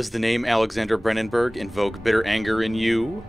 Does the name Alexander Brennenburg invoke bitter anger in you?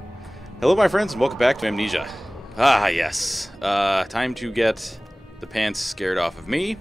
Hello, my friends, and welcome back to Amnesia. Ah, yes. Uh, time to get the pants scared off of me.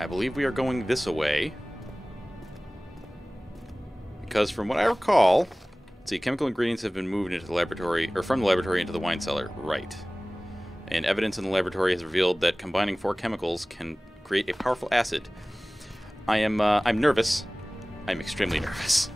I believe we are going this way. Because from what I recall, see, chemical ingredients have been moved into the laboratory, or from the laboratory into the wine cellar. Right. And evidence in the laboratory has revealed that combining four chemicals can create a powerful acid. I am, uh, I'm nervous. I'm extremely nervous.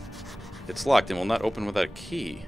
It's locked and will not open without a key.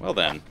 Well then.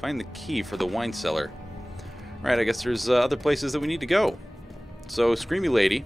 Find the key for the wine cellar. Alright, I guess there's uh, other places that we need to go. So, Screamy Lady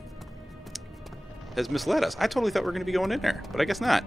has misled us. I totally thought we were going to be going in there, but I guess not.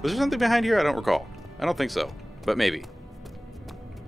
Was there something behind here? I don't recall. I don't think so, but maybe.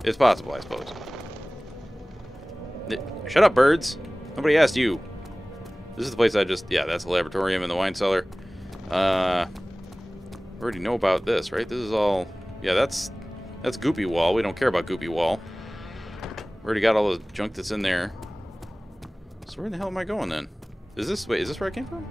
It's possible, I suppose. Shut up, birds. Nobody asked you. This is the place I just... Yeah, that's the laboratorium and the wine cellar. Uh, already know about this, right? This is all... Yeah, that's... That's Goopy Wall. We don't care about Goopy Wall. We already got all the junk that's in there. So where the hell am I going then? Is this... Wait, is this where I came from?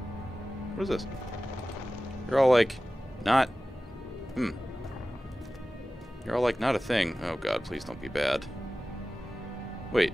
What is this? You're all like... Not... Hmm. You're all like, not a thing. Oh god, please don't be bad. Wait,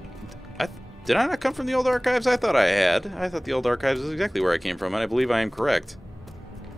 did I not come from the old archives? I thought I had. I thought the old archives is exactly where I came from, and I believe I am correct.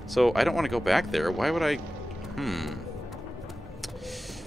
So I don't want to go back there. Why would I... Hmm.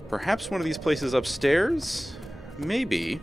Perhaps one of these places upstairs? Maybe.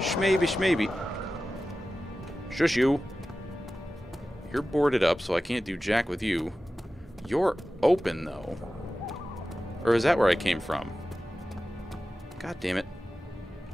Shmaybe, shmaybe. Shush you. You're boarded up, so I can't do jack with you. You're open, though. Or is that where I came from? God damn it.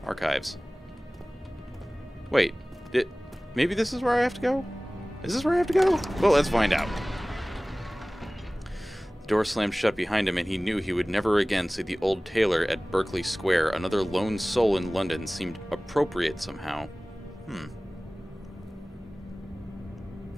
Archives. Wait, did, maybe this is where I have to go? Is this where I have to go? Well, let's find out. The door slammed shut behind him, and he knew he would never again see the old tailor at Berkeley Square. Another lone soul in London seemed appropriate somehow. Hmm.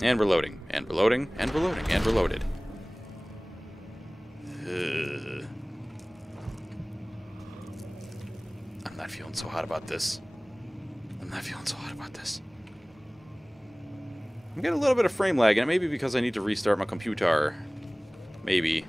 And we're loading, and we're loading, and we're loading, and we're loaded. Ugh. I'm not feeling so hot about this. I'm not feeling so hot about this. I'm getting a little bit of frame lag, and it may be because I need to restart my computer. Maybe.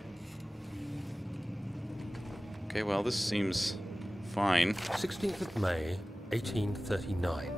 Okay, well, this seems fine. 16th of May, 1839.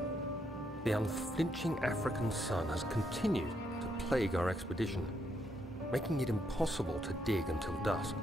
The unflinching African sun has continued to plague our expedition, making it impossible to dig until dusk.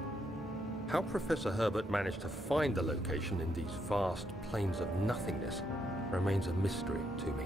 How Professor Herbert managed to find the location in these vast plains of nothingness remains a mystery to me.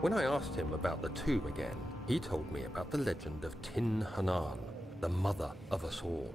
When I asked him about the tomb again, he told me about the legend of Tin Hinan, the mother of us all.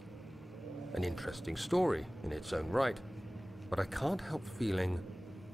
An interesting story in its own right, but I can't help feeling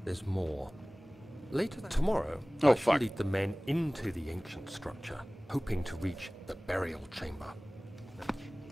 there's more. Later tomorrow, oh, I shall fuck. lead the men into the ancient structure, hoping to reach the burial chamber.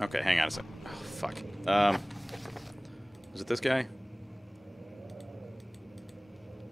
Okay, hang on a sec. Oh, fuck. Um, is it this guy?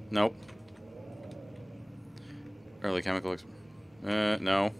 Nope. Early chemical. Uh, no.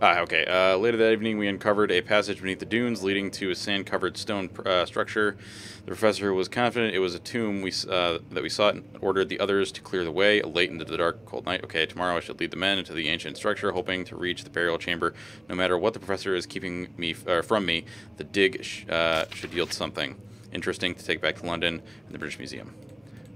Ah, okay. Uh, later that evening, we uncovered a passage beneath the dunes leading to a sand-covered stone uh, structure. The professor was confident it was a tomb we, uh, that we sought and ordered the others to clear the way late into the dark, cold night. Okay, tomorrow I should lead the men into the ancient structure, hoping to reach the burial chamber. No matter what the professor is keeping me from me, the dig sh uh, should yield something interesting to take back to London and the British Museum.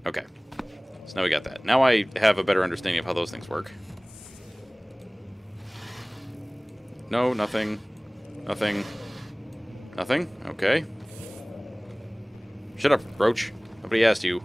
Okay, so now we got that. Now I have a better understanding of how those things work. No, nothing. Nothing. Nothing? Okay. Shut up, Roach. Nobody asked you.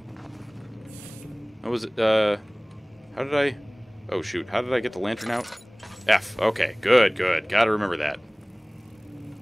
What was it? Uh, how did I... Oh, shoot. How did I get the lantern out? F. Okay, good, good. Gotta remember that.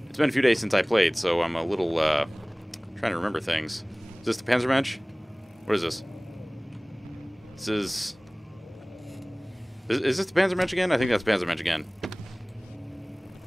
It's been a few days since I played, so I'm a little, uh, trying to remember things. Is this the Panzer Panzermensch? What is this? This is... Is, is this the Panzermensch again? I think that's Panzer Panzermensch again.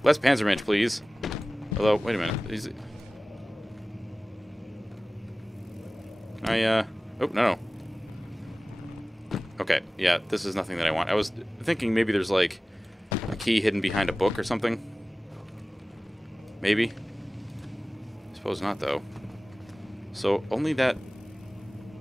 Less Panzer Panzermensch, please. Although, wait a minute. Is it... I, uh... Oh, no. Okay, yeah, this is nothing that I want. I was thinking maybe there's, like, a key hidden behind a book or something. Maybe. I suppose not, though. So, only that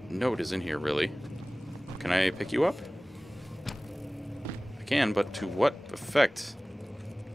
note is in here, really. Can I pick you up? I can, but to what effect?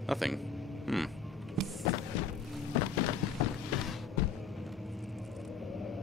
Nothing. Hmm.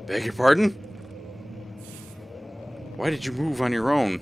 Beg your pardon? Why did you move on your own?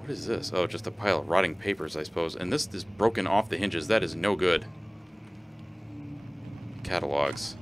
What is this? Oh, just a pile of rotting papers, I suppose. And this is broken off the hinges. That is no good. Catalogs.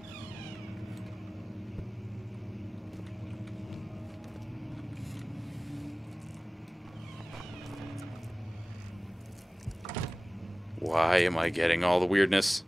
Why am I getting all the weirdness?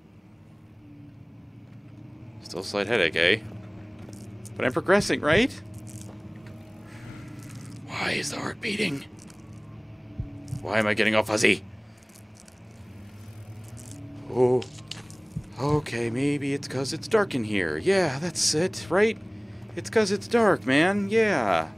Still a slight headache, eh? But I'm progressing, right? Why is the heart beating? Why am I getting all fuzzy? Oh. Okay, maybe it's because it's dark in here. Yeah, that's it, right? It's because it's dark, man. Yeah.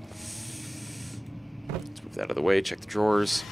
Let's move that out of the way. Check the drawers.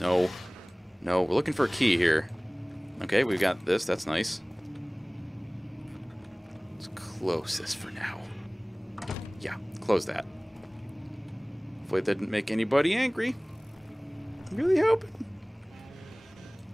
No. No, we're looking for a key here. Okay, we've got this. That's nice. Let's close this for now. Yeah, close that. Hopefully didn't make anybody angry. I'm really hoping.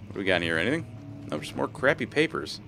What do we got in here? Anything? No, just more crappy papers.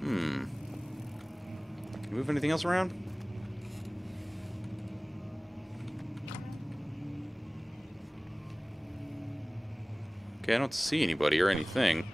Hmm. Can you move anything else around? Okay, I don't see anybody or anything.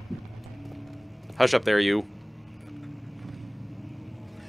Hush up there, you.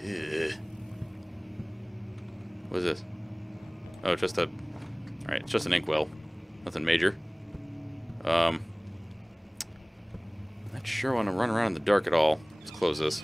Ugh. What is this? Oh, just a... Alright, it's just an inkwell. Nothing major. Um... Not sure I want to run around in the dark at all. Let's close this.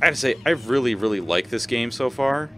I have to say, I really, really like this game so far.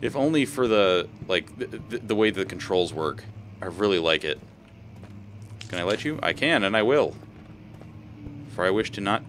If only for the, like, the, the way the controls work. I really like it. Can I let you? I can, and I will. For I wish to not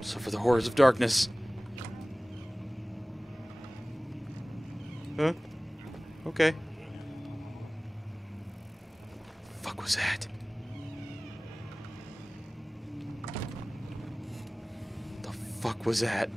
suffer the horrors of darkness. Huh? Okay. Fuck was that? The fuck was that?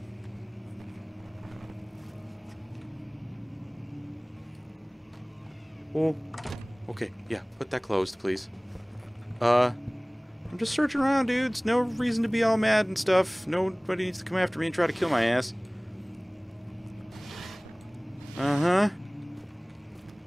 Oh. Okay, yeah, put that closed, please. Uh, I'm just searching around, dudes. No reason to be all mad and stuff. Nobody needs to come after me and try to kill my ass. Uh-huh.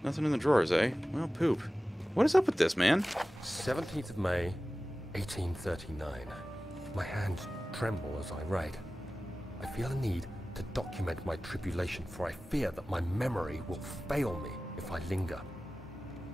Nothing in the drawers, eh? Well, poop. What is up with this, man? 17th of May, 1839. My hands tremble as I write. I feel a need to document my tribulation, for I fear that my memory will fail me if I linger.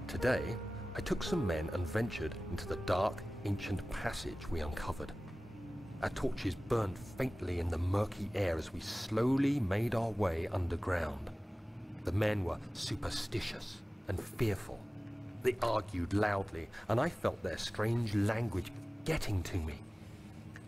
Today, I took some men and ventured into the dark, ancient passage we uncovered. Our torches burned faintly in the murky air as we slowly made our way underground. The men were superstitious and fearful. They argued loudly, and I felt their strange language getting to me.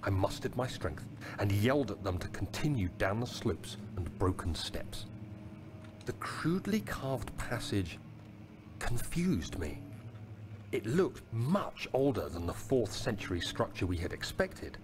I mustered my strength and yelled at them to continue down the slopes and broken steps. The crudely carved passage confused me. It looked much older than the 4th century structure we had expected.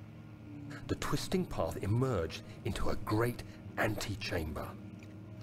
The twisting path emerged into a great antechamber.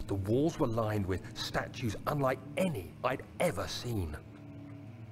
The walls were lined with statues unlike any I'd ever seen.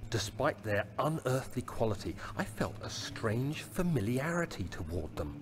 Despite their unearthly quality, I felt a strange familiarity toward them,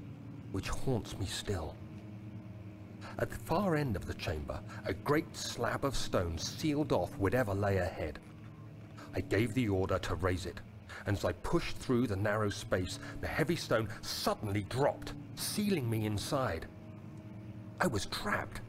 which haunts me still. At the far end of the chamber, a great slab of stone sealed off whatever lay ahead. I gave the order to raise it, and as I pushed through the narrow space, the heavy stone suddenly dropped, sealing me inside. I was trapped.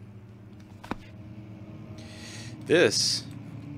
This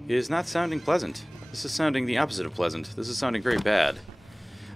is not sounding pleasant. This is sounding the opposite of pleasant. This is sounding very bad.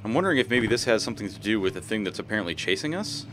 I'm wondering if maybe this has something to do with the thing that's apparently chasing us?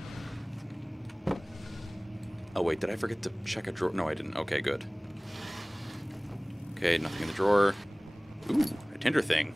Oh wait, did I forget to check a drawer? No, I didn't. Okay, good. Okay, nothing in the drawer. Ooh, a tinder thing.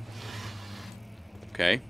Okay.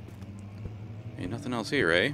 Ain't nothing else here, eh?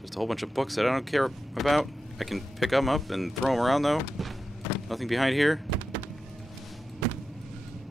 Just a whole bunch of books that I don't care about. I can pick them up and throw them around, though. Nothing behind here.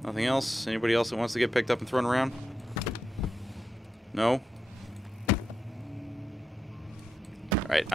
Nothing else? Anybody else that wants to get picked up and thrown around? No? Alright,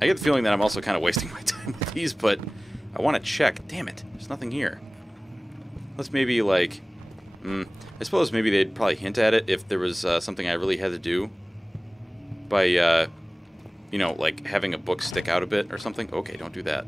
I. Get the feeling that I'm also kind of wasting my time with these, but I want to check. Damn it. There's nothing here. Let's maybe, like... Mm, I suppose maybe they'd probably hint at it if there was uh, something I really had to do. By, uh, you know, like having a book stick out a bit or something. Okay, don't do that.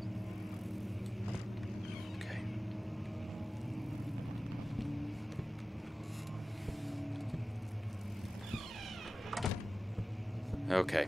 Okay. Okay.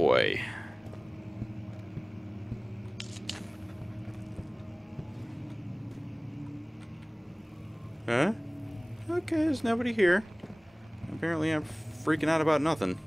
Boy. Huh? Okay, there's nobody here. Apparently I'm freaking out about nothing.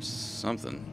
Something.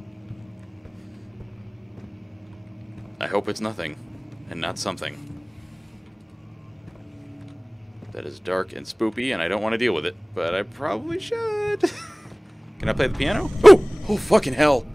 I hope it's nothing, and not something. That is dark and spoopy, and I don't want to deal with it, but I probably should. Can I play the piano? Oh! Oh, fucking hell!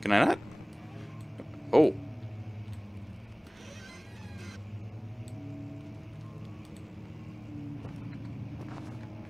Can I not? Oh.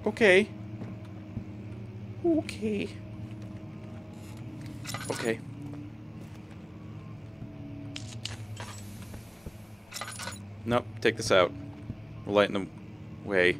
Okay. Okay. Okay. Nope, take this out. Lighten the way.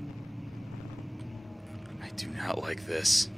I do not like this.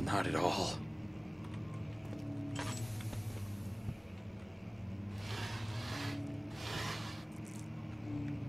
Not at all.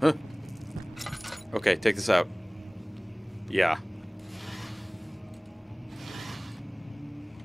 Huh. Okay, take this out. Yeah.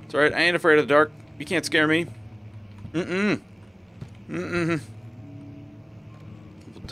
It's alright, I ain't afraid of the dark. You can't scare me. Mm-mm. Mm-mm.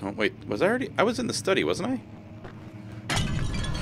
Don't wait. Was I already? I was in the study, wasn't I?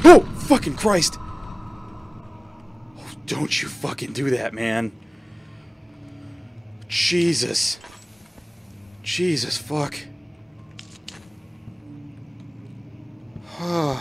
Oh, fucking Christ! Oh, don't you fucking do that, man. Jesus. Jesus, fuck.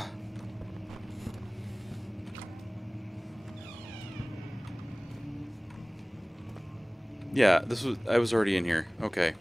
yeah, this was I was already in here. Okay.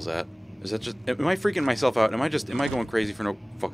Hell's that? Is that just am I freaking myself out? Am I just am I going crazy for no fuck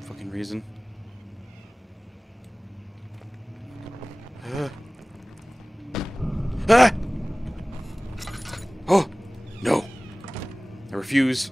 fucking reason? Uh. Ah! Oh! No. I refuse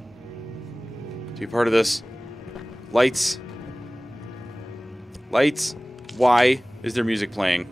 to be part of this. Lights. Lights. Why is there music playing?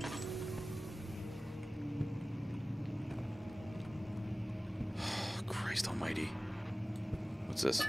Christ almighty. What's this?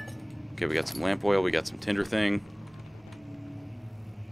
Okay, we got some lamp oil. We got some tinder thing.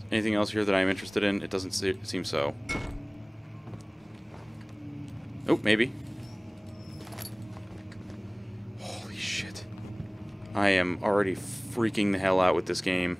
Anything else here that I'm interested in? It doesn't seem so. Oh, maybe. Holy shit. I am already freaking the hell out with this game.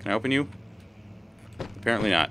Can I open you? Apparently not.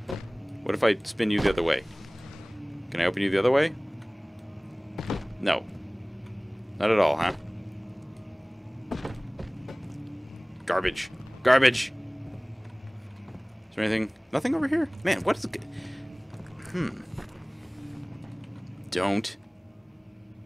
What if I spin you the other way? Can I open you the other way? No. Not at all, huh? Garbage. Garbage! Is there anything? Nothing over here? Man, what is it? Hmm. Don't.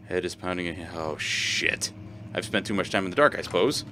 Head is pounding in Oh, shit. I've spent too much time in the dark, I suppose.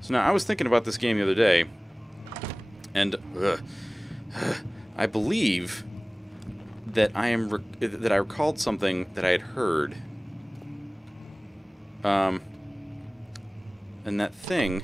So now, I was thinking about this game the other day, and uh, I believe that I am that I recalled something that I had heard. Um, and that thing.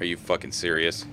Are you fucking serious?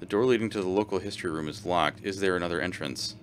The door leading to the local history room is locked. Is there another entrance?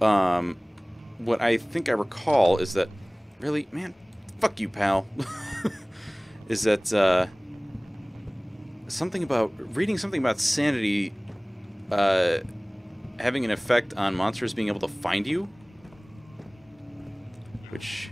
Um, what I think I recall is that... Really? Man, fuck you, pal. is that, uh... Something about... Reading something about sanity... Uh... Having an effect on monsters being able to find you? Which...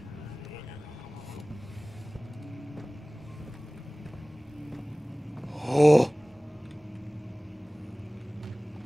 Oh!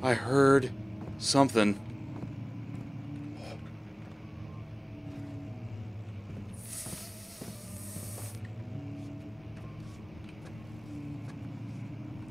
I heard something.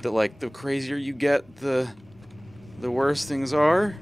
That like the crazier you get, the the worse things are.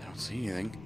I don't see anything.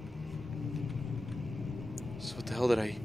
So what the hell did I...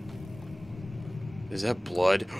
Is that blood?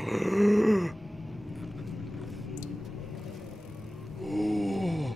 oh.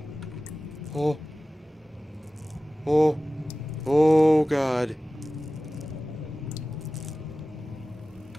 Oh. Oh. Oh, God.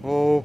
Oh.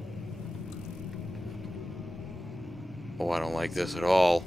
Oh, I don't like this at all.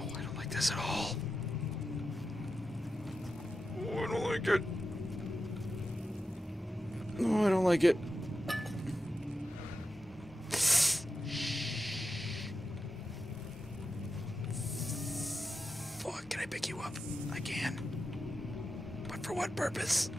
Oh, I don't like this at all. Oh, I don't like it. No, I don't like it. Fuck, can I pick you up? I can. But for what purpose?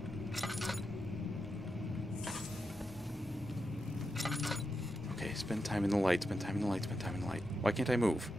Okay, spend time in the light, spend time in the light, spend time in the light. Why can't I move?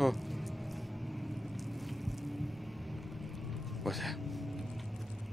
Oh. What's that?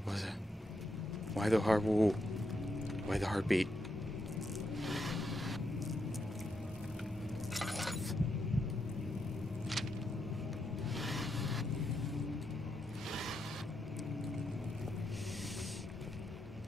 What's that? Why the heart? Why the heartbeat?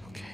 Okay.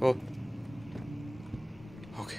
Oh. Okay.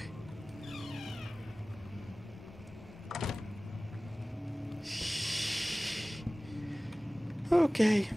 Okay.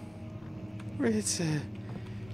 It's a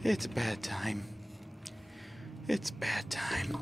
it's a bad time. It's bad time.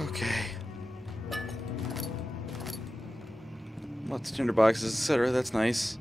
Okay. Lots of tinder boxes, etc. That's nice.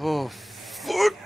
Oh fuck!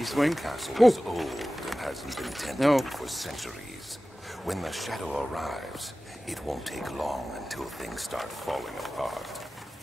You swing? castle Oh. is old and hasn't been tended No. for centuries. When the shadow arrives, it won't take long until things start falling apart.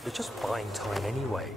We're just buying time anyway.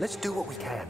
Let's do what we can.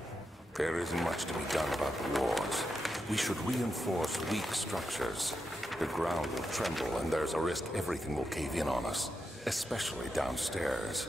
There isn't much to be done about the walls. We should reinforce weak structures. The ground will tremble, and there's a risk everything will cave in on us, especially downstairs.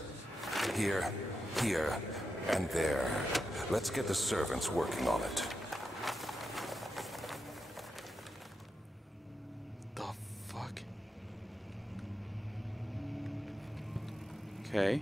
Here, here, and there. Let's get the servants working on it. The fuck? Okay.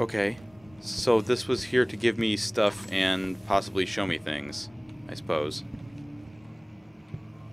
Okay. So this was here to give me stuff and possibly show me things, I suppose.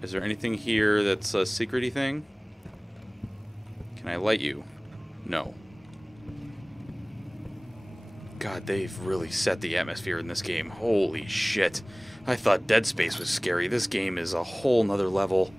Is there anything here that's a secrety thing? Can I light you? No. God, they've really set the atmosphere in this game. Holy shit. I thought Dead Space was scary. This game is a whole nother level.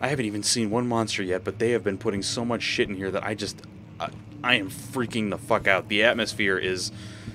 I haven't even seen one monster yet, but they have been putting so much shit in here that I just... I, I am freaking the fuck out. The atmosphere is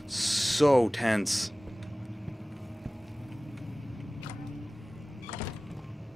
so tense.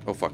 Oh, fuck.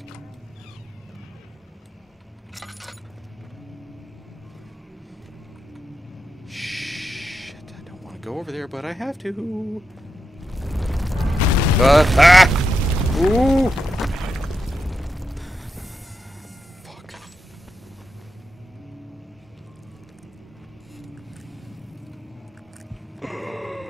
Shit, I don't want to go over there, but I have to. Uh, ah! Ooh! Fuck.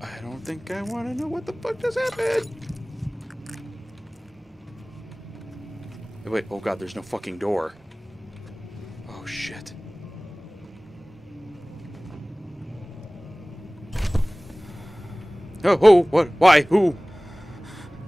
I don't think I want to know what the fuck just happened. Wait, oh god, there's no fucking door. Oh shit. Oh, oh, what? Why? Who?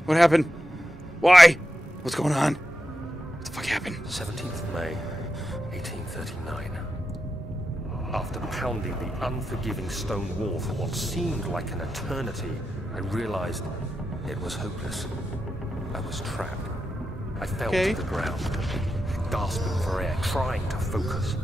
What happened? Why? What's going on? What the fuck happened? 17th of May, 1839. After pounding the unforgiving stone wall for what seemed like an eternity, I realized it was hopeless. I was trapped. I fell Okay. to the ground, gasping for air, trying to focus.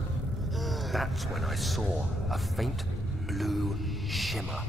That's when I saw a faint blue shimmer.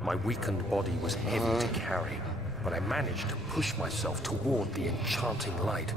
My weakened body was heavy to carry, but I managed to push myself toward the enchanting light.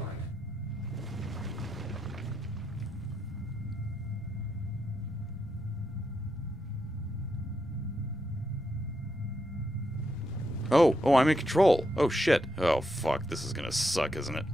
Oh, I'm in control. Oh, shit. Oh, fuck. This is gonna suck, isn't it?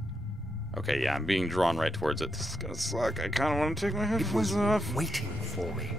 Okay, yeah, I'm being drawn right towards it. This is gonna suck. I kind of want to take my It headphones was off. waiting for me.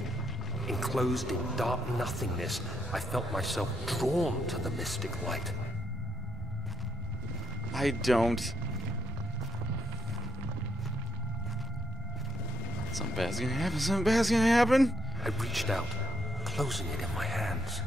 Enclosed in dark nothingness, I felt myself drawn to the mystic light. I don't. Something bad's gonna happen. Something bad's gonna happen. I reached out, closing it in my hands.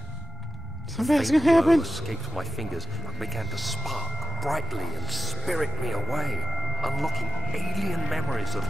Something bad's Faint gonna glow happen. escaped my fingers and began to spark brightly and spirit me away, unlocking alien memories of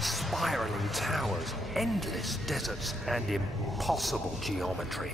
spiraling towers, endless deserts, and impossible geometry.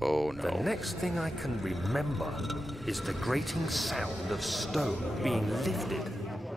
Oh no. The next thing I can remember is the grating sound of stone being lifted,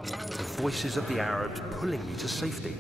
the voices of the Arabs pulling me to safety,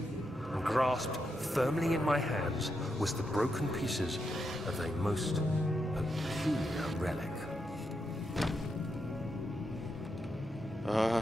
and grasped firmly in my hands was the broken pieces of a most peculiar relic. Uh.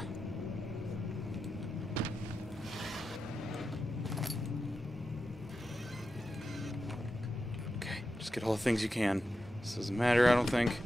Okay, just get all the things you can. This doesn't matter, I don't think.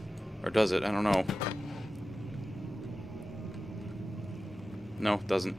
Or does it? I don't know. No, it doesn't.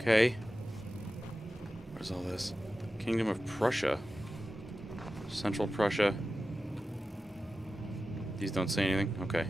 Okay. Where's all this? Kingdom of Prussia. Central Prussia. These don't say anything? Okay.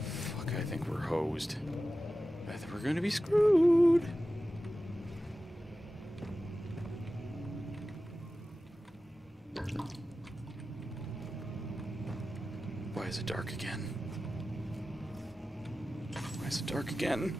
Fuck, I think we're hosed. I think we're gonna be screwed. Why is it dark again? Why is it dark again?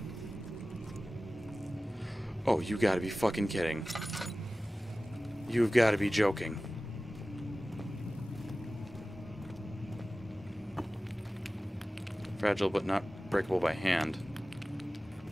Oh, you gotta be fucking kidding. You've gotta be joking. Fragile but not breakable by hand.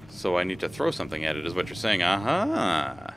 So I need to throw something at it, is what you're saying. Uh-huh. Aha!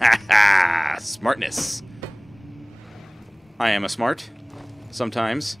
Yeah! Smartness. I am a smart. Sometimes.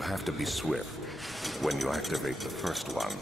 You have to be swift when you activate the first one.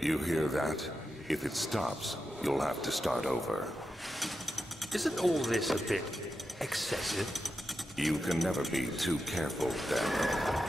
You hear that? If it stops, you'll have to start over. Isn't all this a bit excessive? You can never be too careful, Daniel.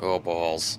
Oh, balls.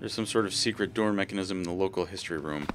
There's some sort of secret door mechanism in the local history room.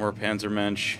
More Panzermensch.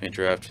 Faint draft.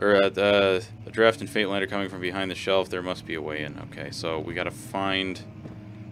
Or, uh, the, the draft and Fateland are coming from behind the shelf. There must be a way in. Okay, so we gotta find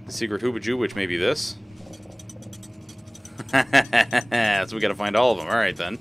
the secret Hoobajoo, which may be this. so we gotta find all of them. Alright then.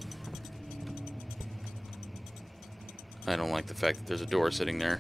I don't like the fact that there's a door sitting there.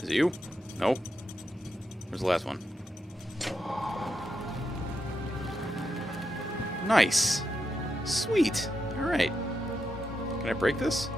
Is it you? No. Where's the last one? Nice. Sweet. Alright. Can I break this?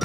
I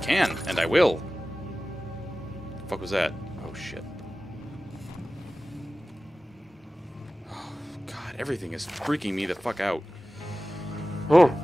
can, and I will. The fuck was that? Oh shit. Oh god, everything is freaking me the fuck out. Oh.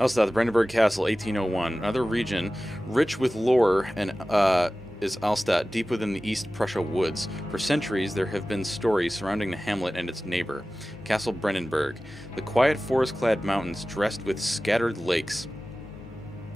Altstadt, the Brennenburg Castle, 1801. Another region rich with lore and uh, is Altstadt, deep within the East Prussia woods. For centuries, there have been stories surrounding the hamlet and its neighbor, Castle Brennenburg. The quiet forest-clad mountains dressed with scattered lakes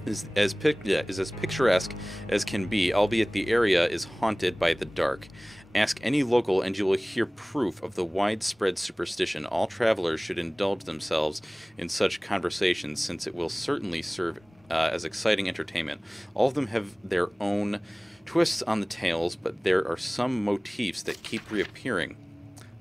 is as yeah, is as picturesque as can be, albeit the area is haunted by the dark. Ask any local and you will hear proof of the widespread superstition. All travelers should indulge themselves in such conversations since it will certainly serve uh, as exciting entertainment. All of them have their own twists on the tales, but there are some motifs that keep reappearing.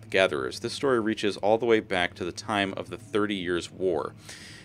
The Gatherers. This story reaches all the way back to the time of the Thirty Years' War.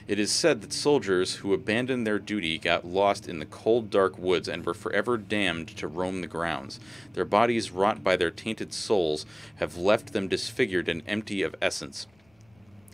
It is said that soldiers who abandoned their duty got lost in the cold, dark woods and were forever damned to roam the grounds. Their bodies, wrought by their tainted souls, have left them disfigured and empty of essence.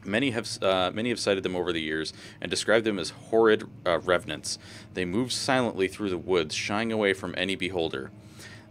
Many have uh, many have cited them over the years and described them as horrid uh, revenants. They move silently through the woods, shying away from any beholder.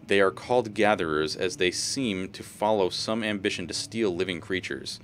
They are called gatherers, as they seem to follow some ambition to steal living creatures.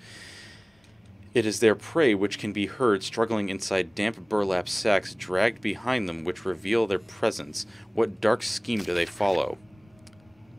It is their prey which can be heard struggling inside damp burlap sacks dragged behind them which reveal their presence. What dark scheme do they follow?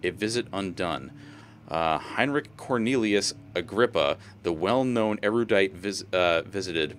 A visit undone. Uh, Heinrich Cornelius Agrippa, the well known erudite, vis- uh, visited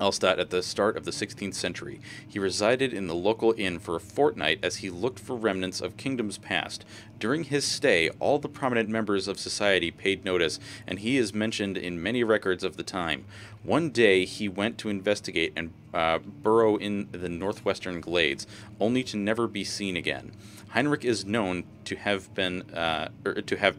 Altstadt at the start of the 16th century. He resided in the local inn for a fortnight as he looked for remnants of kingdoms past. During his stay, all the prominent members of society paid notice, and he is mentioned in many records of the time. One day he went to investigate and uh, burrow in the northwestern glades, only to never be seen again. Heinrich is known to have been uh, er, to have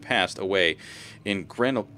passed away in Grenoble,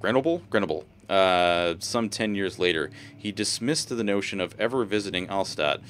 Grenoble, Grenoble, uh, some 10 years later, he dismissed the notion of ever visiting Altstadt,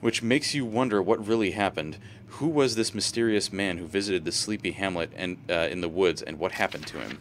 which makes you wonder what really happened. Who was this mysterious man who visited the sleepy hamlet and uh, in the woods, and what happened to him?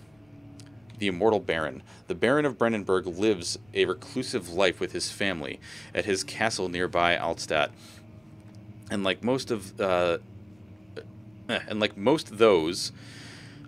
The immortal Baron. The Baron of Brennenburg lives a reclusive life with his family at his castle nearby Altstadt. And like most of, uh, eh, and like most those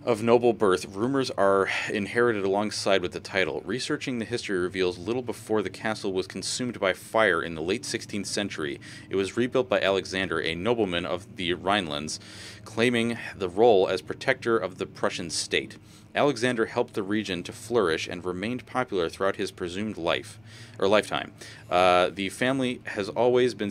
of noble birth, rumors are inherited alongside with the title. Researching the history reveals little before the castle was consumed by fire in the late 16th century. It was rebuilt by Alexander, a nobleman of the Rhinelands, claiming the role as protector of the Prussian state. Alexander helped the region to flourish and remained popular throughout his presumed life or lifetime. Uh, the family has always been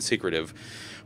secretive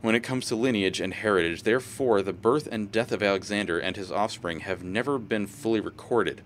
when it comes to lineage and heritage. Therefore, the birth and death of Alexander and his offspring have never been fully recorded.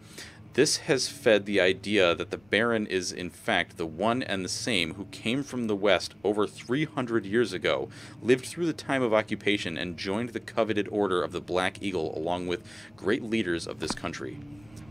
This has fed the idea that the Baron is, in fact, the one and the same who came from the West over 300 years ago, lived through the time of occupation, and joined the coveted Order of the Black Eagle along with great leaders of this country.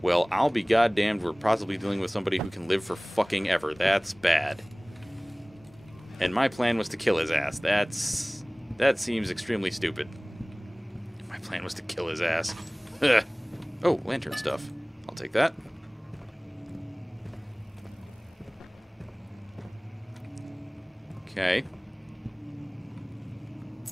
Well, I'll be goddamned, we're possibly dealing with somebody who can live for fucking ever. That's bad. And my plan was to kill his ass. That's that seems extremely stupid. My plan was to kill his ass. oh, lantern stuff. I'll take that. Okay.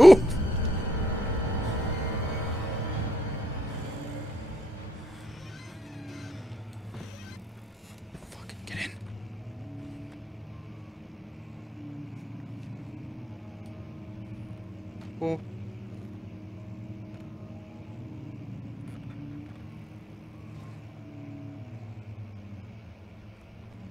Ooh!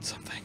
Heard something.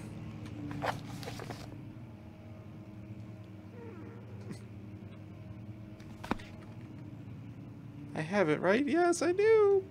I have it, right? Yes, I do.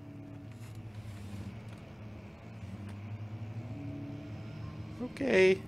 Okay.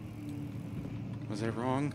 Was I wrong?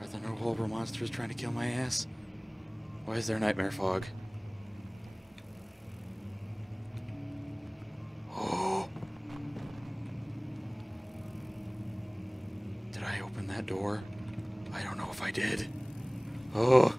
Are there no horrible monsters trying to kill my ass? Why is there nightmare fog? Oh. Did I open that door? I don't know if I did. Oh.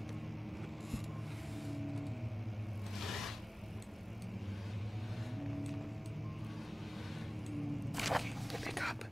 Pick up.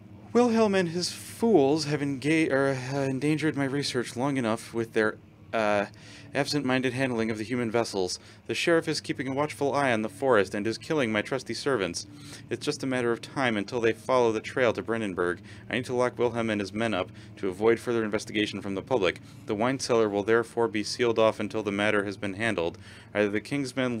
Wilhelm and his fools have or uh, endangered my research long enough with their uh, absent-minded handling of the human vessels. The sheriff is keeping a watchful eye on the forest and is killing my trusty servants. It's just a matter of time until they follow the trail to Brennenburg. I need to lock Wilhelm and his men up to avoid further investigation from the public. The wine cellar will therefore be sealed off until the matter has been handled. Either the king's men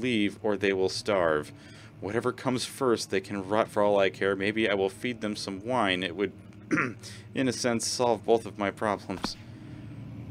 leave or they will starve. Whatever comes first, they can rot for all I care. Maybe I will feed them some wine. It would in a sense, solve both of my problems.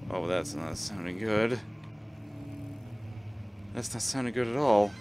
Oh, that's not sounding good. That's not sounding good at all.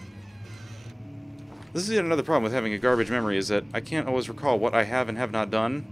This is yet another problem with having a garbage memory, is that I can't always recall what I have and have not done.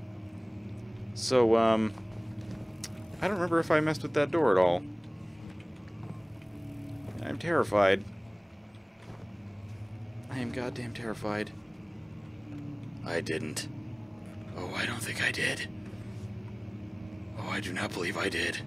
So, um... I don't remember if I messed with that door at all. I'm terrified. I am goddamn terrified. I didn't. Oh, I don't think I did. Oh, I do not believe I did.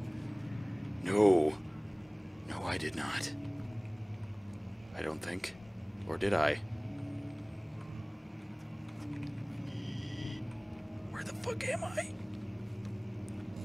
No. No, I did not. I don't think. Or did I? Where the fuck am I?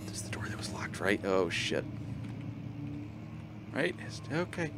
This is the door that was locked, right? Oh, shit. Right? Okay.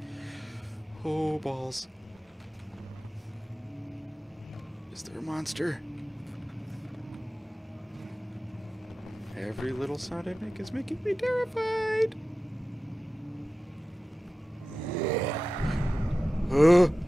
Oh, balls. Is there a monster? Every little sound I make is making me terrified. Uh.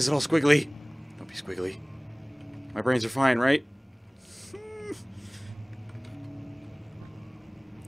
Is it all squiggly? Don't be squiggly. My brains are fine, right? Hmm.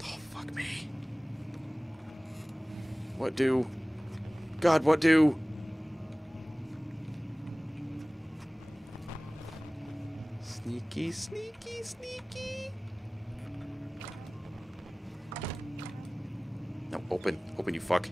oh, fuck me. What do? God, what do? Sneaky, sneaky, sneaky. No, open. Open, you fuck.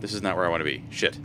This is not where I want to be. Shit.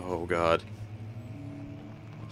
Oh, God.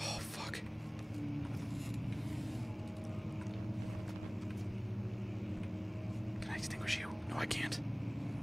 Oh, fuck. Can I extinguish you? No, I can't.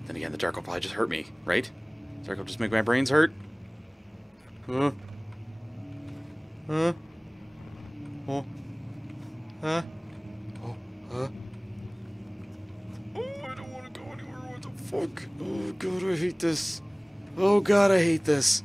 Then again, the dark will probably just hurt me, right? Dark will just make my brains hurt. Huh? Huh? Oh. Huh? Oh, huh? Oh, I don't want to go anywhere. What the fuck? Oh, Oh, God, I hate this.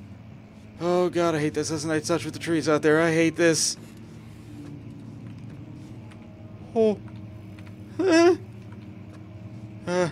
Oh, God, I hate this. That's a nice touch with the trees out there. I hate this. Oh. Huh?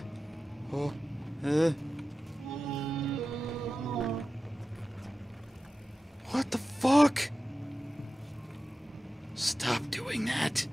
What the fuck? Stop doing that.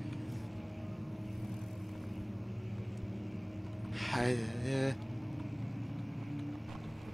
Uh,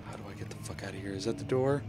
how do I get the fuck out of here? Is that the door?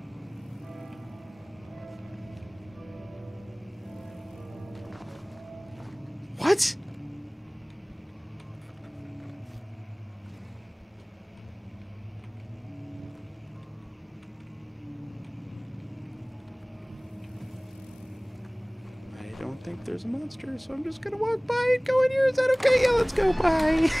There's a monster, so I'm just gonna walk by and go in here. Is that okay? Yeah, let's go by.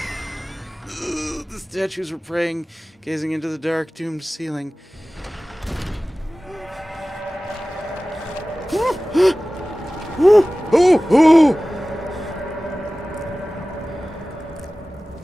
The statues were praying, gazing into the dark, doomed ceiling.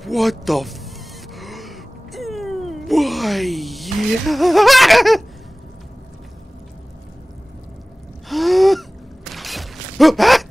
What the f- Why, yeah. Huh? Oh, ah!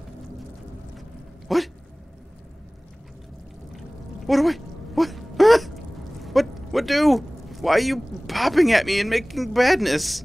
What? What do I? What? Huh? What? What do? Why are you popping at me and making badness?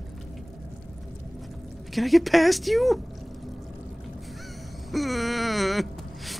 Can I get past you?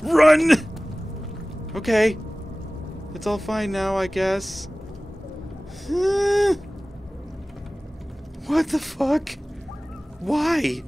Run! Okay. It's all fine now, I guess. What the fuck? Why?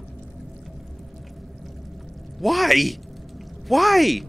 Why? Why?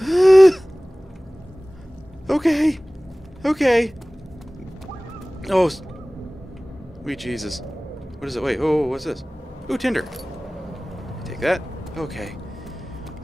okay. Okay. Oh. Sweet Jesus. What is it? Wait. Oh, what's this? Ooh, Tinder. Take that. Okay.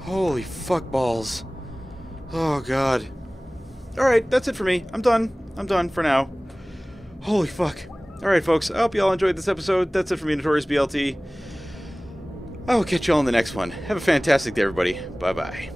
Holy fuck balls. Oh, God. Alright, that's it for me. I'm done. I'm done for now. Holy fuck. Alright, folks. I hope you all enjoyed this episode. That's it for me, Notorious BLT. I will catch you all in the next one. Have a fantastic day, everybody. Bye-bye.